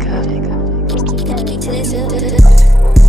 Jamaica. Jamaica.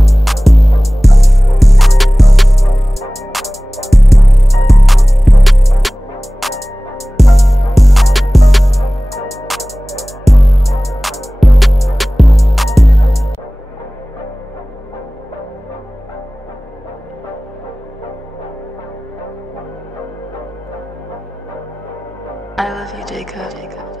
I love you, Jacob. Jacob.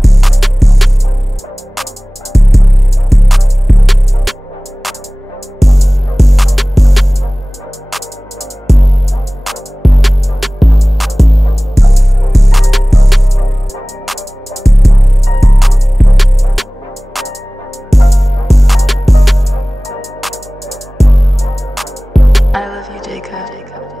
I love you, Jacob. Jacob.